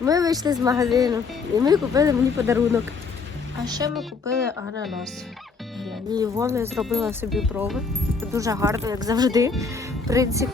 Ми вийшли з магазину і ми купили мені подарунок. А ще ми купили ананас. І Вона зробила собі брови. Дуже гарно, як завжди. В принципі.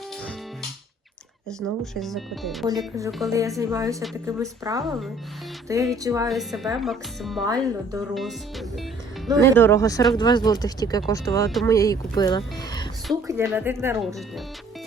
Знову щось закотило. Оля каже, коли я займаюся такими справами, то я відчуваю себе максимально дорослою. Ну, недорого, 42 злотих тільки коштувала, тому я її купила. Сукня на день народження.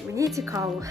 Мені цікаво.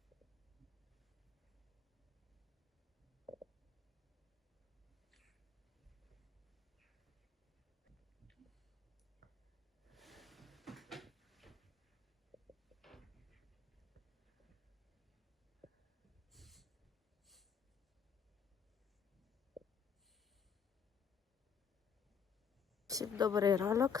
Всім добрий ранок.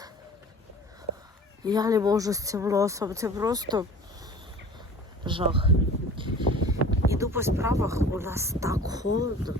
Я не можу з цим носом. Це просто жах. Іду по справах, у нас так холодно.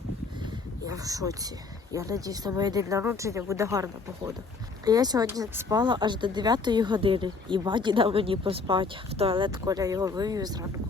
Я в шоці. Я надіюсь, на моє день народження буде гарна погода. Я сьогодні спала аж до 9 години і Ваді дав мені поспати в туалет, коля його вивів зранку.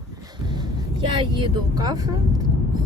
Я їду в кафе,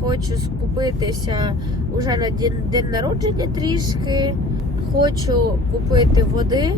хочу скупитися уже на день, день народження трішки. Хочу купити води,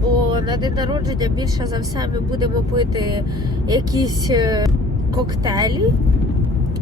бо на день народження більше за все ми будемо пити якісь е, коктейлі.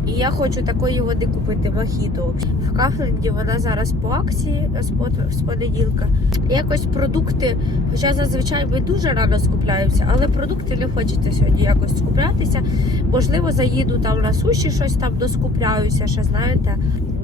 І я хочу такої води купити мохіто. В Кафленді вона зараз по акції з з понеділка. Якось продукти, хоча зазвичай ми дуже рано скупляємося, але продукти не хочеться сьогодні якось скуплятися. Можливо, заїду там на суші, щось там доскупляюся, ще знаєте.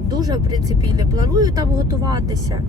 Дуже, в принципі, і не планую там готуватися.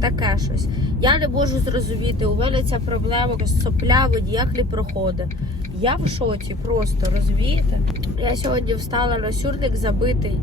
Таке щось. Я не можу зрозуміти. У мене ця проблема з соплями ніяк не проходить. Я в шоці просто, розумієте? Я сьогодні встала на сюрник забитий.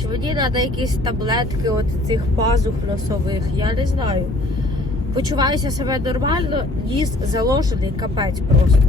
Чи мені треба якісь таблетки от цих пазух носових? Я не знаю. Почуваюся себе нормально, ніс заложений, капець просто.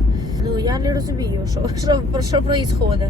Ну я не розумію, що, що, про що проїсходить.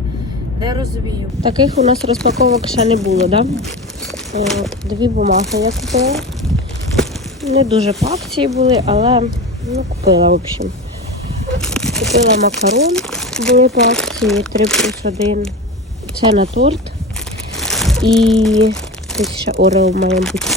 Не розумію. Таких у нас розпаковок ще не було, да? Е, Дві бумаги я купила. Не дуже по акції були, але ну, купила, в общем. Купила макарон, були по акції 3 плюс 1. Це на торт. І тут ще орео має бути.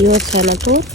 І оце на торт.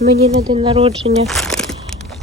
Мені на день народження.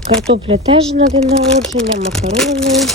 Картопля теж на день народження, макарони.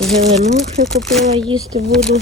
Зеленухи купила, їсти буду.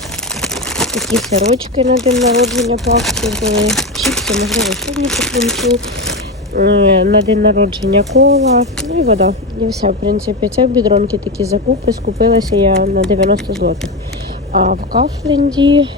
Такі сирочки на день народження по були. Чіпси, можливо, сьогодні покінчу. На день народження кола. Ну і вода. І все, в принципі. Це в бідронки такі закупи. Скупилася я на 90 злотих. А в Кафленді.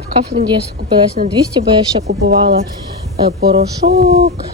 В Кафленді я скупилась на 200, бо я ще купувала е, порошок,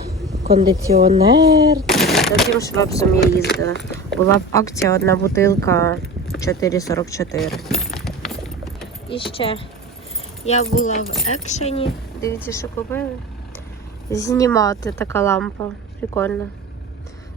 кондиціонер. Таким швепсом я їздила. Була б акція одна бутилка 4,44. І ще я була в екшені. Дивіться, що купили. Знімати така лампа. Прикольно.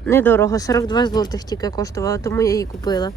Недорого, 42 злотих тільки коштувала, тому я її купила.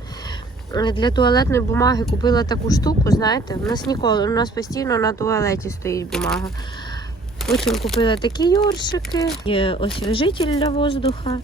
Для туалетної бумаги купила таку штуку, знаєте, у нас ніколи, у нас постійно на туалеті стоїть бумага. Потім купила такі йоршики, освіжитель для воздуха.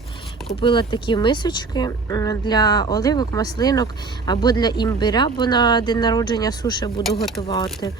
Купила такі мисочки для оливок, маслинок або для імбиря, бо на день народження суші буду готувати.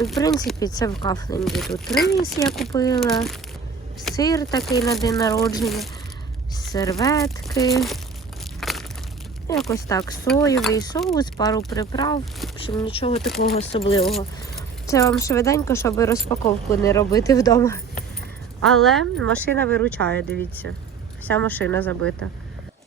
В принципі, це в Кафленді. Тут рис я купила, сир такий на день народження, серветки. Якось так, соєвий соус, пару приправ. Общем, нічого такого особливого. Це вам швиденько, щоб розпаковку не робити вдома. Але машина виручає, дивіться. Вся машина забита.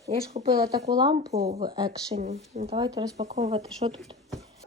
Я ж купила таку лампу в екшені. Давайте розпаковувати, що тут.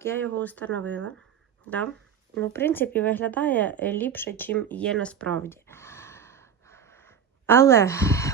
Я його встановила. Да? Ну, в принципі, виглядає ліпше, чим є насправді. Але,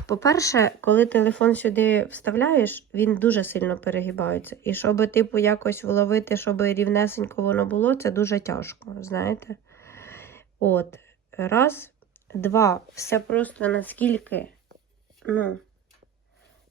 по-перше, коли телефон сюди вставляєш, він дуже сильно перегибається. І щоб, типу, якось вловити, щоб рівнесенько воно було, це дуже тяжко, знаєте? От. Раз, два. Все просто наскільки, ну,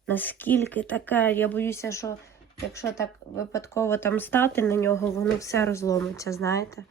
Наскільки таке, я боюся, що якщо так випадково там стати на нього, воно все розломиться, знаєте.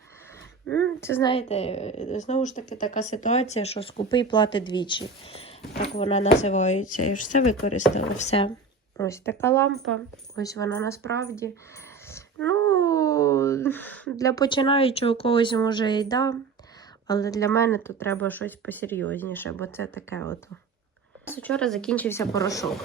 Це знаєте, знову ж таки така ситуація, що скупий платить двічі. Так вона називається. І ж все використали, все. Ось така лампа, ось вона насправді. Ну, для починаючого когось може і да. Але для мене тут треба щось посерйозніше, бо це таке от. У нас Вчора закінчився порошок.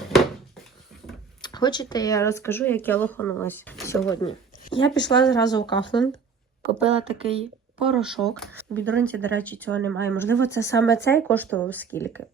Хочете, я розкажу, як я лоханулась сьогодні. Я пішла зразу в Кафленд, купила такий порошок. В бідронці, до речі, цього немає. Можливо, це саме цей коштував скільки.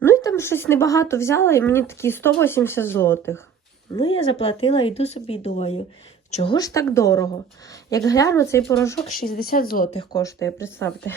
Ну і там щось небагато взяла, і мені такі 180 злотих. Ну, я заплатила, йду собі думаю, чого ж так дорого? Як гляну, цей порошок 60 злотих коштує, представте.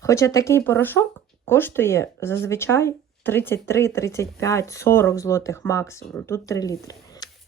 Хоча такий порошок коштує зазвичай 33, 35, 40 злотих максимум. Тут 3 літри.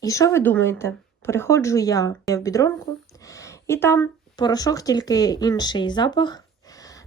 І що ви думаєте? Переходжу я в бідронку, і там порошок тільки інший запах.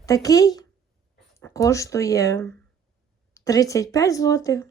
Такий коштує 35 злотих.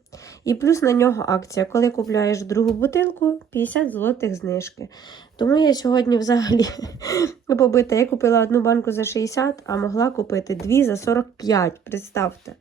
І плюс на нього акція. Коли купляєш другу бутилку, 50 злотих знижки. Тому я сьогодні взагалі побита. Я купила одну банку за 60, а могла купити дві за 45. Представте.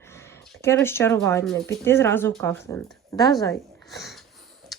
Таке розчарування. Піти зразу в Кафленд. Да, зай?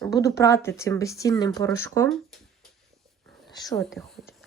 Буду прати цим безцінним порошком. Що ти хочеш?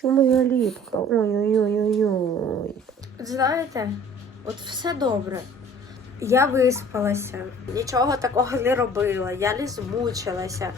Що моя ліпка? Ой-ой-ой-ой-ой. Знаєте, от все добре. Я виспалася, нічого такого не робила, я не змучилася.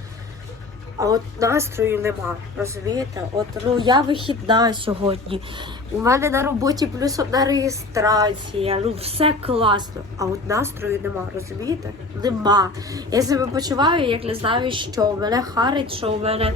А от настрою нема, розумієте? От ну я вихідна сьогодні. У мене на роботі плюс одна реєстрація. Ну все класно. А от настрою нема, розумієте? Нема. Я себе почуваю, як не знаю, що у мене харить, що у мене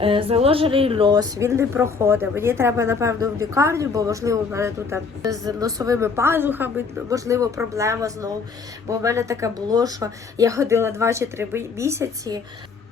е, заложений нос, він не проходить. Мені треба, напевно, в лікарню, бо можливо в мене тут там, з носовими пазухами, можливо, проблема знову. Бо в мене таке було, що я ходила два чи три місяці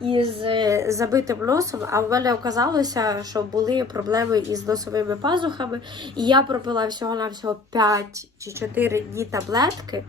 із е, забитим носом, а в мене оказалося, що були проблеми із носовими пазухами, і я пропила всього-навсього 5 чи 4 дні таблетки,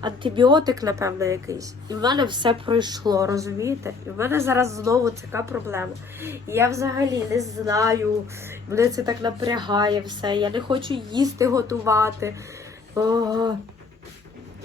антибіотик, напевно, якийсь. І в мене все пройшло, розумієте? І в мене зараз знову така проблема. І я взагалі не знаю, мене це так напрягає все. Я не хочу їсти, готувати. О,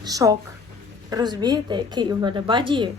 шок. Розумієте, який у мене баді?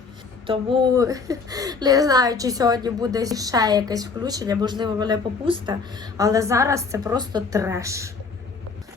Тому не знаю, чи сьогодні буде ще якесь включення, можливо, мене попусте, але зараз це просто треш.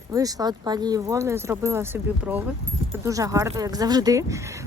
Вийшла від пані Івони, зробила собі брови. Дуже гарно, як завжди.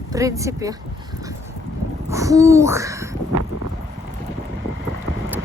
В принципі. Фух.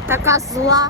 Така зла.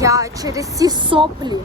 Я через ці соплі.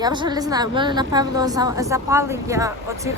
Я вже не знаю, в мене, напевно, запалення оцих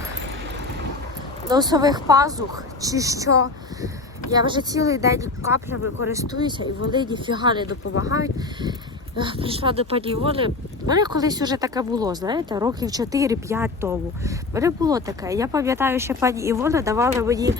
носових пазух, чи що. Я вже цілий день каплями користуюся і вони ніфіга не допомагають. Прийшла до пані Івони. У мене колись вже таке було, знаєте, років 4-5 тому. У мене було таке. Я пам'ятаю, що пані Івона давала мені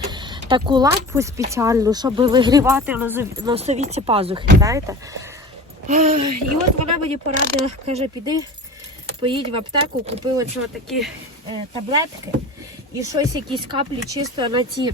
таку лампу спеціальну, щоб вигрівати носові ці пазухи, знаєте. І от вона мені порадила, каже, піди, поїдь в аптеку, купи оце такі е, таблетки і щось, якісь каплі чисто на ці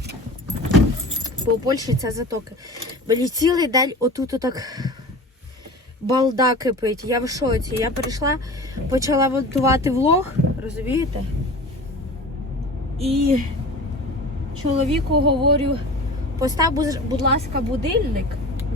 бо Польщі це затоки. Мені цілий день отут отак балда кипить. Я в шоці. Я прийшла, почала монтувати влог, розумієте? І чоловіку говорю, постав, будь ласка, будильник,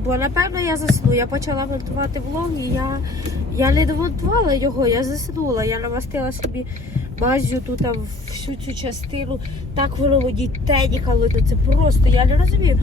бо напевно я засну. Я почала монтувати влог і я, я не домонтувала його, я заснула. Я намастила собі мазю тут всю цю частину. Так воно мені тенікало. Це просто, я не розумію.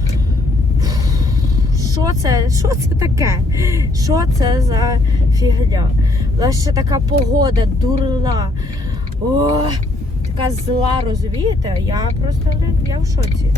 Що це? Що це таке? Що це за фігня? У така погода дурна. О, така зла, розумієте? Я просто я в шоці.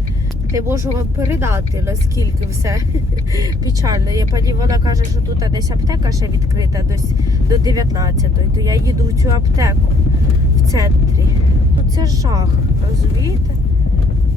Не можу вам передати, наскільки все печально. Я пані вона каже, що тут десь аптека ще відкрита десь до 19-ї, то я їду в цю аптеку в центрі. Ну це жах, розумієте?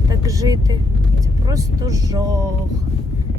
Так жити. Це просто жах.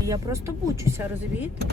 Я просто мучуся, розумієте?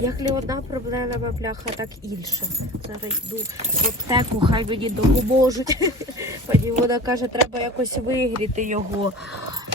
Як одна проблема бляха, так інша. Зараз йду в аптеку, хай мені допоможуть. Пані вона каже, треба якось вигріти його.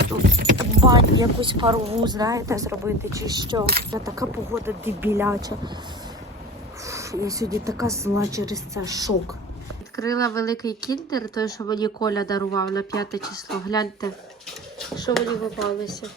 Тут бань якусь парову, знаєте, зробити чи що. Та така погода дебіляча. Я сьогодні така зла через це шок. Відкрила великий кіндер, той, що мені Коля дарував на п'яте число. Гляньте, що мені попалося.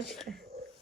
Бачите?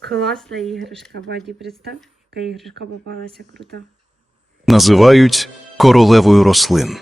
Класна іграшка, Ваді, представ, яка іграшка попалася крута. називають королевою рослин,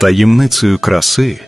таємницею краси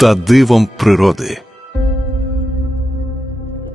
та дивом природи.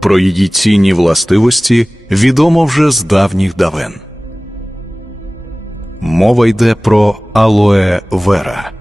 Про її цінні властивості відомо вже з давніх давен. Мова йде про алоe вера,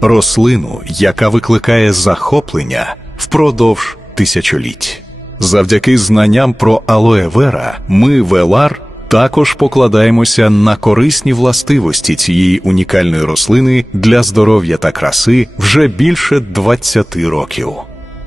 рослину, яка викликає захоплення впродовж тисячоліть. Завдяки знанням про алоe вера ми, Велар, також покладаємося на корисні властивості цієї унікальної рослини для здоров'я та краси вже більше 20 років.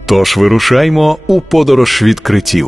Тож вирушаймо у подорож відкриттів.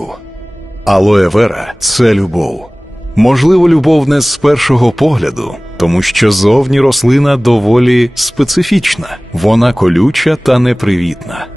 Алоe вера це любов. Можливо, любов не з першого погляду, тому що зовні рослина доволі специфічна, вона колюча та непривітна.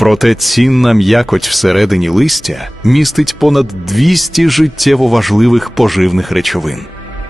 Проте цінна м'якоть всередині листя містить понад 200 життєво важливих поживних речовин.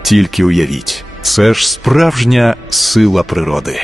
Тільки уявіть, це ж справжня сила природи.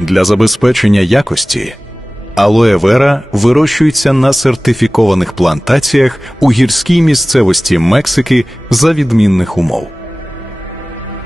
Для забезпечення якості алоe вера вирощується на сертифікованих плантаціях у гірській місцевості Мексики за відмінних умов.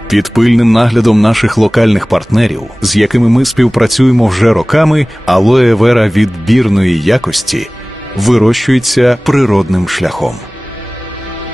Під пильним наглядом наших локальних партнерів, з якими ми співпрацюємо вже роками, алоe вера відбірної якості вирощується природним шляхом.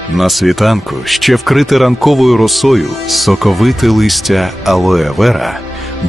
На світанку, ще вкрите ранковою росою, соковите листя алоe вера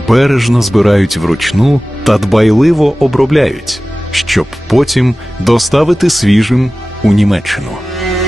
бережно збирають вручну та дбайливо обробляють, щоб потім доставити свіжим у Німеччину.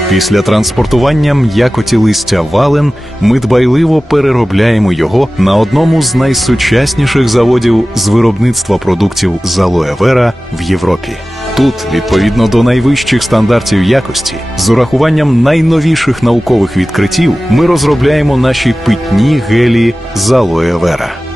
Після транспортування м'якоті листя вален ми дбайливо переробляємо його на одному з найсучасніших заводів з виробництва продуктів з алоe вера в Європі. Тут, відповідно до найвищих стандартів якості, з урахуванням найновіших наукових відкриттів, ми розробляємо наші питні гелі з алоe вера.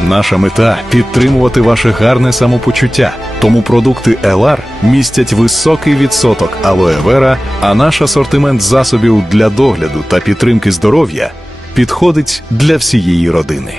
Наша мета підтримувати ваше гарне самопочуття. Тому продукти LR містять високий відсоток алоe вера, а наш асортимент засобів для догляду та підтримки здоров'я підходить для всієї родини.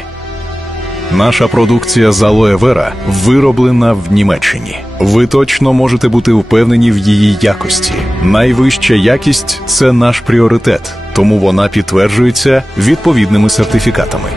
Наша продукція з алоe вера вироблена в Німеччині. Ви точно можете бути впевнені в її якості. Найвища якість це наш пріоритет, тому вона підтверджується відповідними сертифікатами.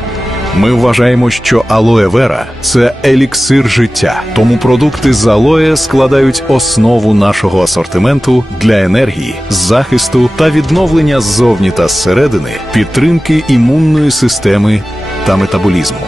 Ми вважаємо, що алоe вера це еліксир життя, тому продукти з алоe складають основу нашого асортименту для енергії, захисту та відновлення ззовні та зсередини, підтримки імунної системи та метаболізму.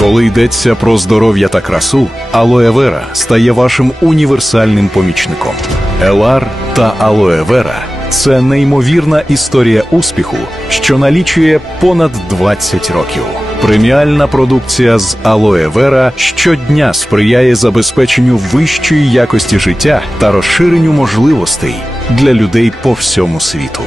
Коли йдеться про здоров'я та красу, алоe вера стає вашим універсальним помічником. Елар та алоe вера це неймовірна історія успіху, що налічує понад 20 років. Преміальна продукція з алоe вера щодня сприяє забезпеченню вищої якості життя та розширенню можливостей для людей по всьому світу.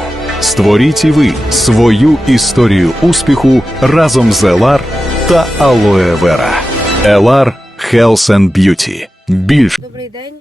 Створіть і ви свою історію успіху разом з Елар та алоe вера. Елар Health and Beauty. Більш Добрий день.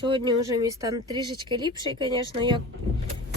Сьогодні вже мій стан трішечки ліпший, звісно. Я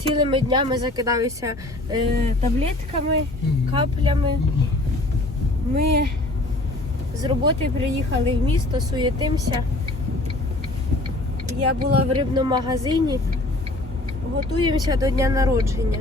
цілими днями закидаюся е, таблетками, каплями. Ми з роботи приїхали в місто, суєтимося. Я була в рибному магазині, готуємося до дня народження.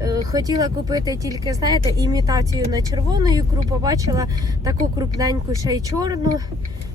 Е, Хотіла купити тільки, знаєте, імітацію на червону ікру, побачила таку крупненьку ще й чорну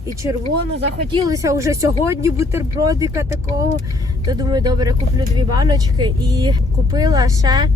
і червону. Захотілося вже сьогодні бутербродика такого. То думаю, добре, куплю дві баночки і купила ще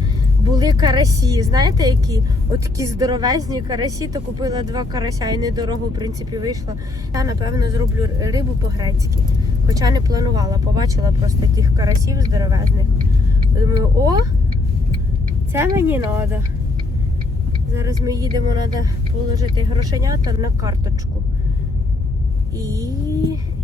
були карасі. Знаєте, які? От такі здоровезні карасі, то купила два карася і недорого, в принципі, вийшло. Я напевно зроблю рибу по-грецьки. Хоча не планувала, побачила просто тих карасів здоровезних. Думаю, о, це мені треба. Зараз ми їдемо, треба положити грошенята на карточку. І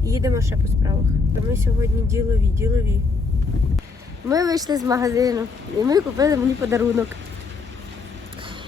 їдемо ще по справах. Бо Ми сьогодні ділові, ділові. Ми вийшли з магазину і ми купили мені подарунок.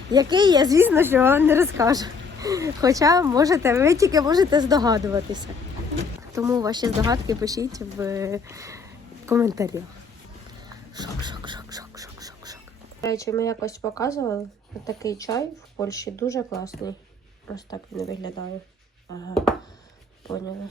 Який я, звісно, що вам не розкажу. Хоча можете, ви тільки можете здогадуватися. Тому ваші здогадки пишіть в коментарях. Шок, шок, шок, шок, шок, шок, шок. До речі, ми якось показували такий чай в Польщі дуже класний. Ось так він виглядає. Ага. Поняли.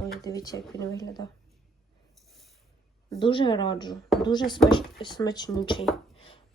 Ой, дивіться, як він виглядає. Дуже раджу, дуже смач... смачнючий.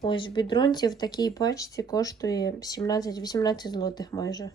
Ось в бідронці в такій пачці коштує 17-18 злотих майже.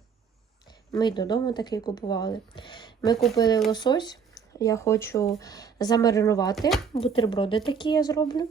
Ми додому такий купували. Ми купили лосось. Я хочу замаринувати. Бутерброди такі я зроблю.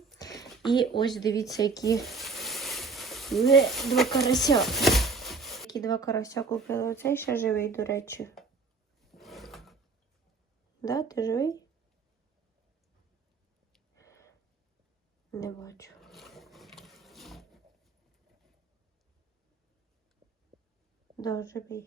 І ось дивіться, які два карася. Які два карася купили. Оцей ще живий, до речі. Да, ти живий? Не бачу. Да, живий.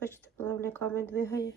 Бачите, плавниками двигає.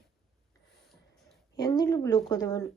Я не люблю, коли вони.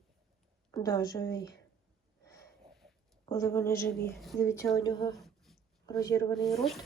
Да, живий. Коли вони живі. Дивіться, у нього розірваний рот.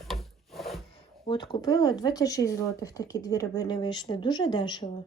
От купила 26 злотих такі дві рибини вийшли. Дуже дешево.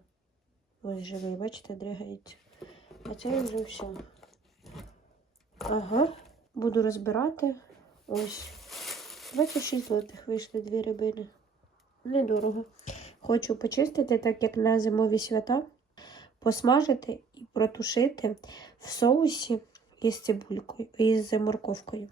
Ось живий, бачите, дригається. А це вже все. Ага, буду розбирати. Ось. 26 злотих вийшли дві рибини. Недорого. Хочу почистити, так як на зимові свята, посмажити і протушити в соусі із цибулькою, із морковкою.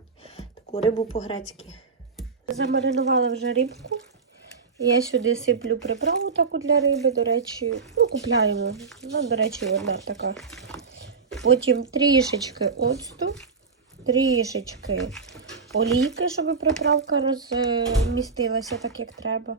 Таку рибу по-грецьки. Замаринувала вже рибку. Я сюди сиплю приправу таку для риби, до речі, ну, купляємо. Ну, до речі, одна така. Потім трішечки оцту, трішечки олійки, щоб приправка розмістилася так, як треба.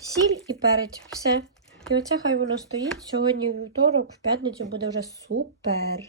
Сіль і перець. Все. І оце хай воно стоїть. Сьогодні вівторок, в п'ятницю буде вже супер.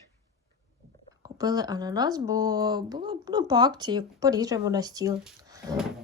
Купили ананас, бо було ну, по акції, поріжемо на стіл.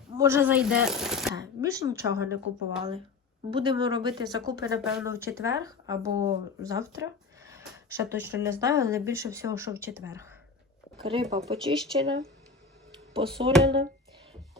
Може зайде. Е, Більше нічого не купували. Будемо робити закупи, напевно, в четвер або завтра. Ще точно не знаю, але більше всього, що в четвер. Риба почищена, посолена.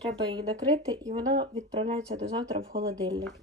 Треба її накрити, і вона відправляється до завтра в холодильник.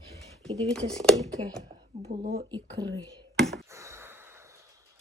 І дивіться, скільки було ікри.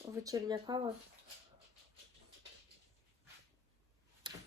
Вечірня кава.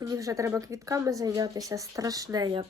Мені вже треба квітками зайнятися. Страшне як.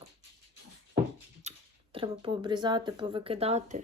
Треба пообрізати, повикидати.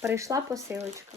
Прийшла посилочка.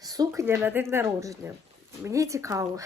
Сукня на день народження. Мені цікаво,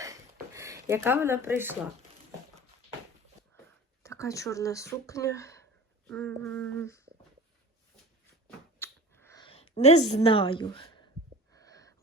яка вона прийшла. Така чорна сукня. Не знаю.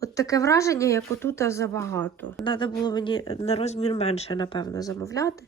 От таке враження, як отут забагато. Треба було мені на розмір менше, напевно, замовляти.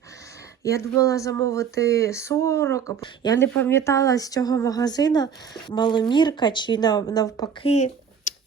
Я думала замовити 40. Я не пам'ятала з цього магазина маломірка чи навпаки.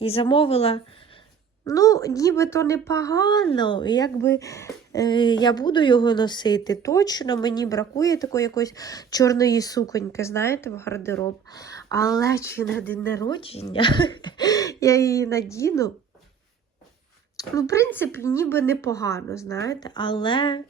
І замовила. Ну, нібито непогано. Якби е, я буду його носити, точно мені бракує такої якоїсь чорної суконьки, знаєте, в гардероб. Але чи на день народження я її надіну. Ну, в принципі, ніби непогано, знаєте, але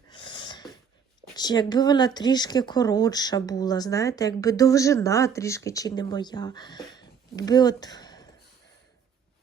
чи якби вона трішки коротша була, знаєте, якби довжина трішки чи не моя. Якби от,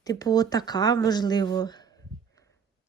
типу, отака, можливо,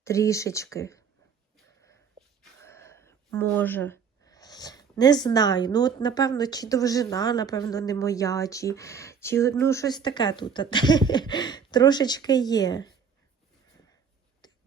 трішечки. Може. Не знаю. Ну, от, напевно, чи довжина, напевно, не моя, чи, чи ну, щось таке тут. Трошечки є.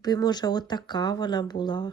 Би, може, отака вона була.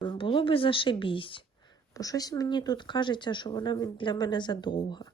Ну, Було би зашибісь. Бо щось мені тут кажеться, що вона для мене задовга.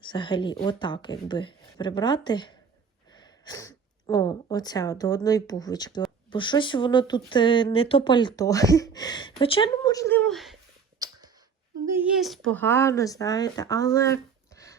Взагалі, отак, якби прибрати. О, оце до одної пуговички. Бо щось воно тут е, не то пальто. Хоча, ну, можливо, не є погано, знаєте, але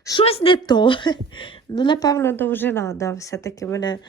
щось не то. Ну, напевно, довжина, да, все-таки мене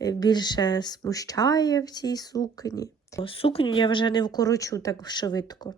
е, більше смущає в цій сукні. Сукню я вже не вкорочу так швидко.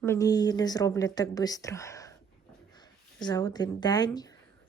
Мені її не зроблять так швидко. За один день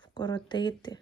вкоротити.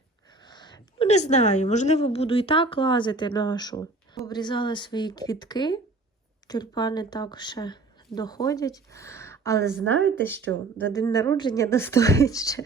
Ну, не знаю, можливо, буду і так лазити на що. Обрізала свої квітки, тюльпани так ще доходять. Але знаєте що? До день народження достоїть ще.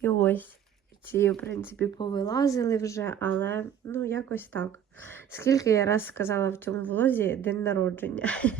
І ось. Ці, в принципі, повилазили вже, але ну якось так. Скільки я раз сказала в цьому влозі день народження.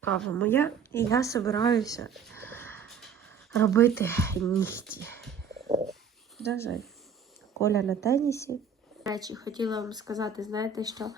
Кава моя, і я збираюся робити нігті. Жаль. Коля на тенісі. Речі, хотіла вам сказати, знаєте, що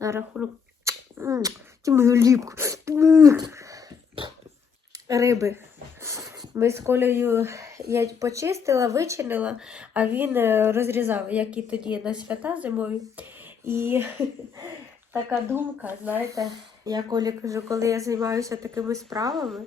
на рахунок Ти мою ліпку. Риби. Ми з Колею я почистила, вичинила, а він е, розрізав, як і тоді на свята зимові. І така думка, знаєте, я Колі кажу, коли я займаюся такими справами,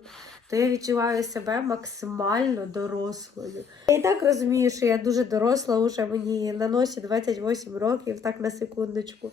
то я відчуваю себе максимально дорослою. Я і так розумію, що я дуже доросла, уже мені на носі 28 років, так на секундочку.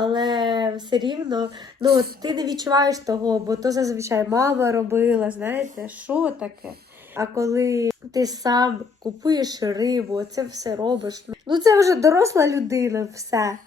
Але все рівно, ну ти не відчуваєш того, бо то зазвичай мама робила, знаєте, що таке? А коли ти сам купуєш рибу, це все робиш. Ну це вже доросла людина, все.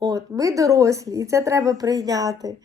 От, ми дорослі, і це треба прийняти.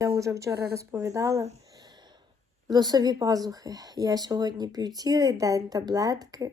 Я вже вчора розповідала. Носові пазухи. Я сьогодні п'ю цілий день таблетки.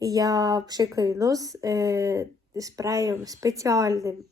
Я пшикаю нос е, спреєм спеціальним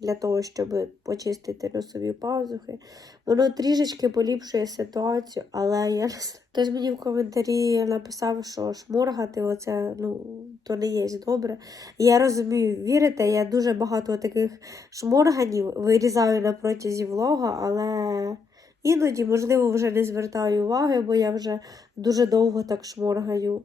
для того, щоб почистити носові пазухи. Воно трішечки поліпшує ситуацію, але я не знаю. Хтось мені в коментарі написав, що шморгати оце ну, то не є добре. Я розумію, вірите, я дуже багато таких шморганів вирізаю на протязі влога, але іноді, можливо, вже не звертаю уваги, бо я вже дуже довго так шморгаю.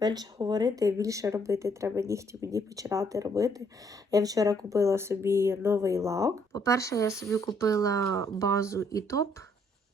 Менше говорити більше робити. Треба нігті мені починати робити. Я вчора купила собі новий лак. По-перше, я собі купила базу і топ,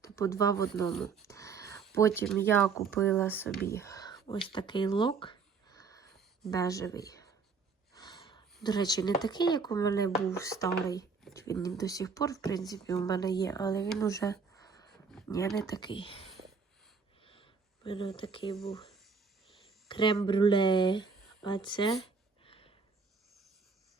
типу два в одному. Потім я купила собі ось такий лок бежевий. До речі, не такий, як у мене був старий. Він до сих пор, в принципі, у мене є, але він уже ні, не такий. У мене такий був крем-брюле. А це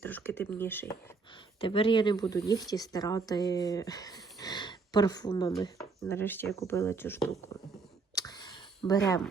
трошки темніший. Тепер я не буду нігті стирати парфумами. Нарешті я купила цю штуку. Беремо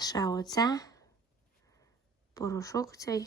ще оце, порошок цей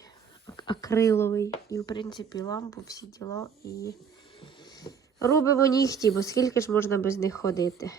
акриловий. І, в принципі, лампу, всі діла. І робимо нігті, бо скільки ж можна без них ходити.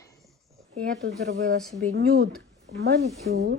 Я тут зробила собі нюд манікюр.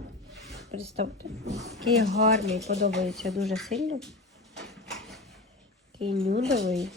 Представте. Такий гарний, подобається дуже сильно. Такий нюдовий.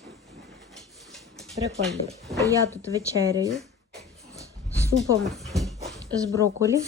Прикольний. Я тут вечеряю супом з брокколі.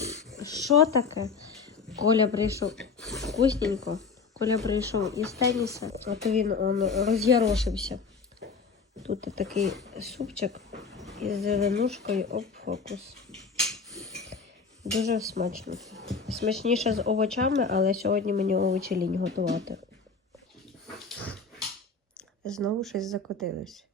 Що таке? Коля прийшов вкусненько. Коля прийшов із теніса, а то він он, роз'ярошився. Тут такий супчик із зеленушкою об фокус. Дуже смачно. Смачніше з овочами, але сьогодні мені овочі лінь готувати. Знову щось закотилось.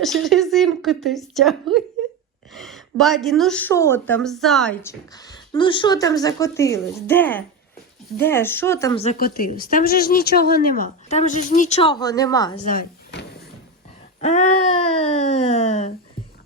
Аж резинку то стягує. Баді, ну що там, зайчик? Ну що там закотилось? Де? Де? Що там закотилось? Там же ж нічого нема. Там же ж нічого нема, зай. А,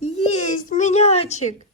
єсть мінячик.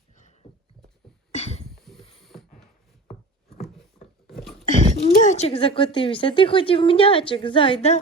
М'ячик закотився. Ти хотів м'ячик, зай, да?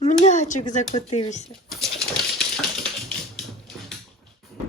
М'ячик закотився.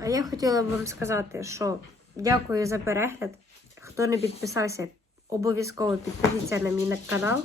А я хотіла б вам сказати, що дякую за перегляд. Хто не підписався, обов'язково підпишіться на мій канал,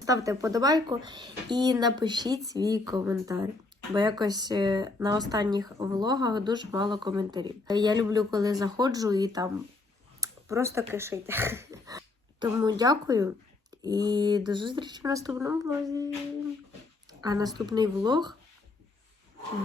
ставте вподобайку і напишіть свій коментар. Бо якось е, на останніх влогах дуже мало коментарів. Я люблю, коли заходжу і там просто кишить. Тому дякую і до зустрічі в наступному влозі. А наступний влог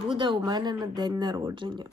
буде у мене на день народження.